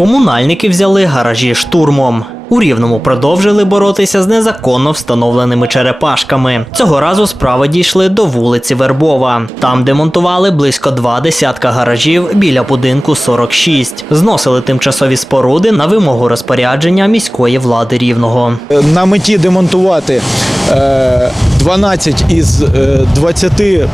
Комунальники взяли гаражі штурмом. У Рівному продовжили боротися з незаконно встановленими черепашками. Цього разу справи дійшли до вулиці Вербова. Там демонтували близько два десятка гаражів біля будинку 46. Зносили тимчасові споруди на вимогу розпорядження міської влади Рівного. на меті демонтувати е, 12 із е, 20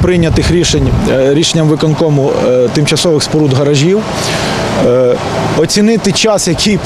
прийнятих рішень е, рішенням виконкому е, тимчасових споруд гаражів. Е, Оцінити час, який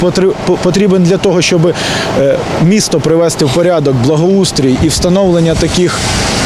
потрібен для того, щоб е, місто привести в порядок, благоустрій і встановлення таких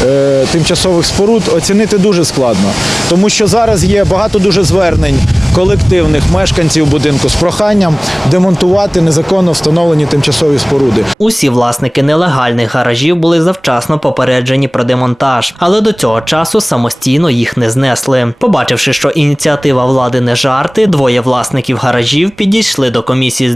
е, тимчасових споруд, оцінити дуже складно. Тому що зараз є багато дуже звернень колективних мешканців будинку з проханням демонтувати незаконно встановлені тимчасові споруди. Усі власники нелегальних гаражів були завчасно попереджені про демонтаж, але до цього часу самостійно їх не знесли. Побачивши, що ініціатива влади не жарти, двоє власників гаражів підійшли до комісії з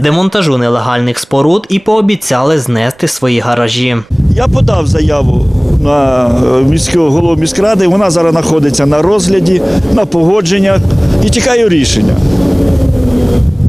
демонтажу нелегальних споруд і пообіцяли знести свої гаражі. Я подав заяву на е, міського голову міськради. Вона зараз знаходиться на розгляді, на погодженнях і чекаю рішення.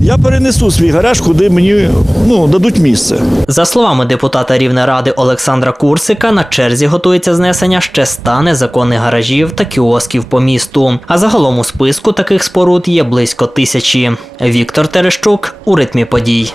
Я перенесу свій гараж, куди мені ну, дадуть місце. За словами депутата Рівнеради Олександра Курсика, на черзі готується знесення ще ста незаконних гаражів та кіосків по місту. А загалом у списку таких споруд є близько тисячі. Віктор Терещук у ритмі подій.